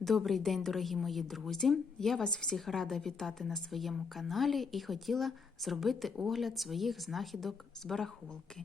Добрий день, дорогі мої друзі! Я вас всіх рада вітати на своєму каналі і хотіла зробити огляд своїх знахідок з барахолки.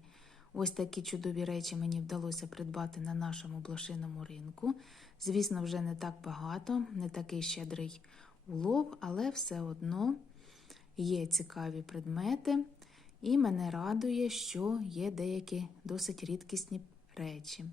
Ось такі чудові речі мені вдалося придбати на нашому блошиному ринку. Звісно, вже не так багато, не такий щедрий улов, але все одно є цікаві предмети, і мене радує, що є деякі досить рідкісні речі.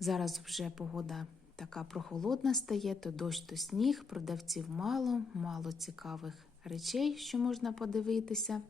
Зараз вже погода така прохолодна стає, то дощ, то сніг, продавців мало, мало цікавих речей, що можна подивитися.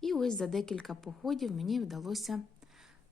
І ось за декілька походів мені вдалося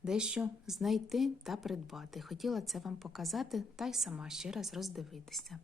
дещо знайти та придбати. Хотіла це вам показати та й сама ще раз роздивитися.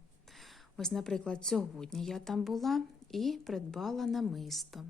Ось, наприклад, сьогодні я там була і придбала намисто.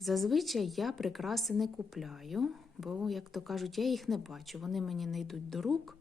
Зазвичай я прикраси не купляю, бо, як то кажуть, я їх не бачу. Вони мені не йдуть до рук,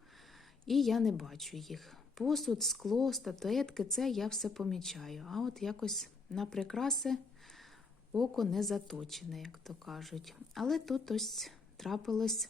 і я не бачу їх. Посуд, скло, статуетки це я все помічаю. А от якось на прикраси око не заточене, як то кажуть. Але тут ось трапилось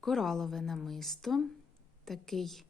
коралове намисто, такий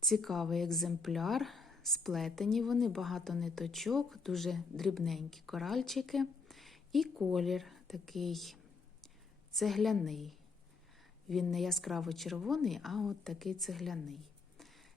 цікавий екземпляр. Сплетені вони, багато ниточок, дуже дрібненькі коральчики. І колір такий цегляний. Він не яскраво червоний, а от такий цегляний.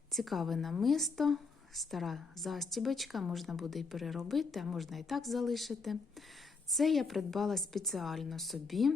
Цікаве намисто, стара застібочка, можна буде і переробити, а можна і так залишити. Це я придбала спеціально собі.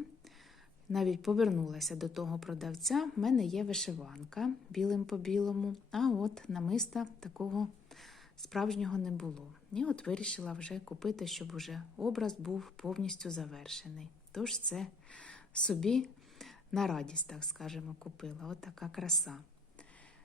Навіть повернулася до того продавця. В мене є вишиванка білим по білому, а от намиста такого справжнього не було. І от вирішила вже купити, щоб уже образ був повністю завершений. Тож це собі на радість, так скажемо, купила. От така краса.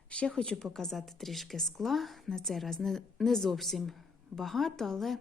Ще хочу показати трішки скла. На цей раз не, не зовсім багато, але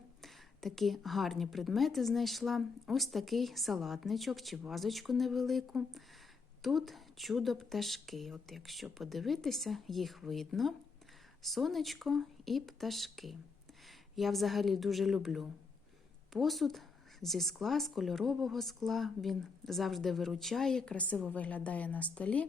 такі гарні предмети знайшла. Ось такий салатничок чи вазочку невелику. Тут чудо пташки. От Якщо подивитися, їх видно. Сонечко і пташки. Я взагалі дуже люблю посуд зі скла, з кольорового скла. Він завжди виручає, красиво виглядає на столі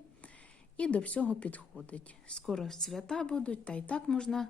і до всього підходить. Скоро свята будуть, та й так можна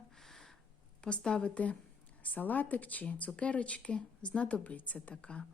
поставити салатик чи цукерочки. Знадобиться така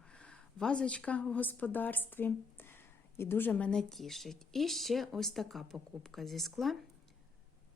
вазочка в господарстві. І дуже мене тішить. І ще ось така покупка зі скла,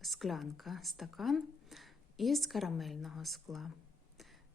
склянка, стакан із карамельного скла.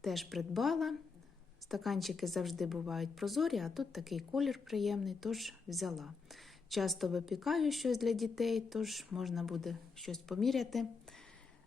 Теж придбала. Стаканчики завжди бувають прозорі, а тут такий колір приємний, тож взяла. Часто випікаю щось для дітей, тож можна буде щось поміряти.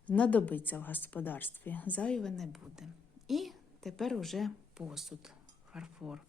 Знадобиться в господарстві, зайве не буде. І тепер уже посуд, фарфор.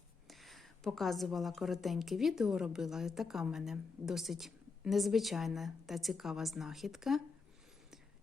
Показувала коротеньке відео, робила, така в мене досить незвичайна та цікава знахідка.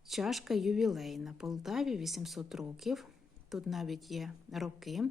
Чашка ювілейна Полтаві 800 років. Тут навіть є роки.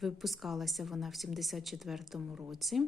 Випускалася вона в 74-му році.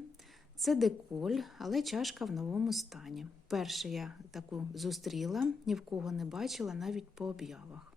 Це деколь, але чашка в новому стані. Перше я таку зустріла, ні в кого не бачила, навіть по об'явах.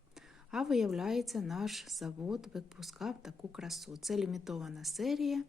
А виявляється, наш завод випускав таку красу. Це лімітована серія,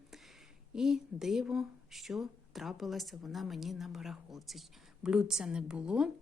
і диво, що трапилася вона мені на барахолці. Блюдця не було.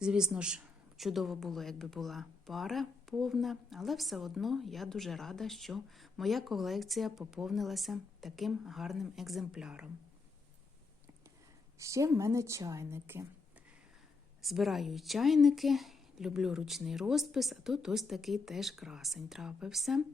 Звісно ж, чудово було, якби була пара повна, але все одно я дуже рада, що моя колекція поповнилася таким гарним екземпляром. Ще в мене чайники. Збираю чайники, люблю ручний розпис, а тут ось такий теж красень трапився.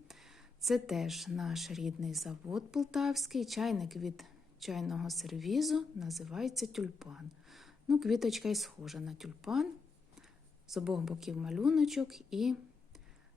Це теж наш рідний завод полтавський. Чайник від чайного сервізу називається тюльпан. Ну, Квіточка й схожа на тюльпан. З обох боків малюночок і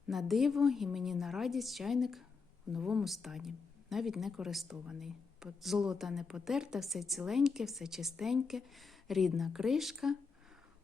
на диво, і мені на радість чайник в новому стані, навіть не користований. Золота не потерта, все ціленьке, все чистеньке, рідна кришка.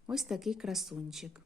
Ось такий красунчик.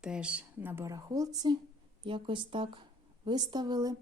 Теж на барахолці якось так виставили.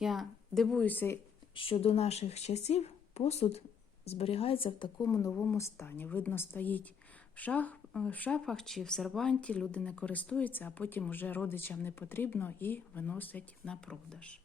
Я дивуюся, що до наших часів посуд зберігається в такому новому стані. Видно, стоїть шах, в шафах чи в серванті, люди не користуються, а потім уже родичам не потрібно і виносять на продаж.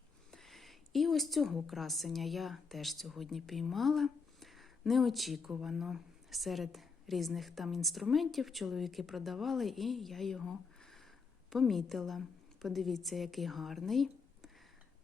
І ось цього красення я теж сьогодні піймала неочікувано. Серед різних там інструментів чоловіки продавали, і я його помітила. Подивіться, який гарний.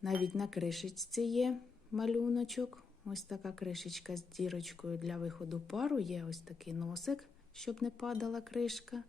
Навіть на кришечці є малюночок. Ось така кришечка з дірочкою для виходу пару. Є ось такий носик, щоб не падала кришка.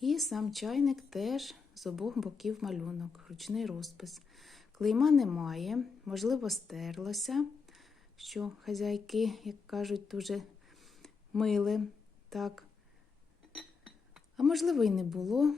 І сам чайник теж з обох боків малюнок, ручний розпис. Клейма немає, можливо, стерлося, що хазяйки, як кажуть, дуже мили. Так. А можливо, і не було.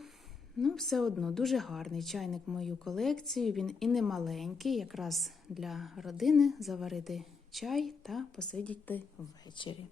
Ну, все одно дуже гарний чайник в мою колекцію. Він і не маленький, якраз для родини заварити чай та посидіти ввечері.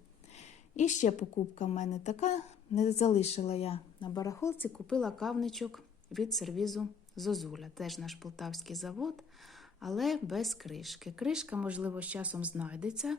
І ще покупка в мене така. Не залишила я на барахолці, купила кавничок від сервізу Зозуля. Теж наш полтавський завод, але без кришки. Кришка, можливо, з часом знайдеться.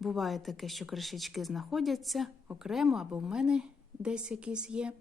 Буває таке, що кришечки знаходяться окремо або в мене десь якісь є.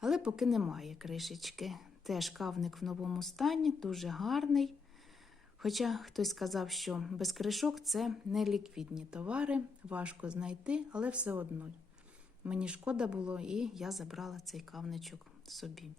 Але поки немає кришечки. Теж кавник в новому стані, дуже гарний. Хоча хтось сказав, що без кришок це не ліквідні товари, важко знайти, але все одно. Мені шкода було, і я забрала цей кавничок собі.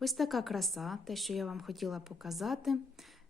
Ось така краса, те, що я вам хотіла показати.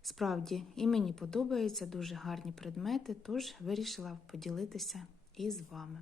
Справді, і мені подобаються дуже гарні предмети, тож вирішила поділитися із вами.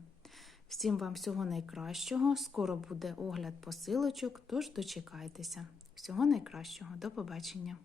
Всім вам всього найкращого. Скоро буде огляд посилочок, тож дочекайтеся. Всього найкращого. До побачення!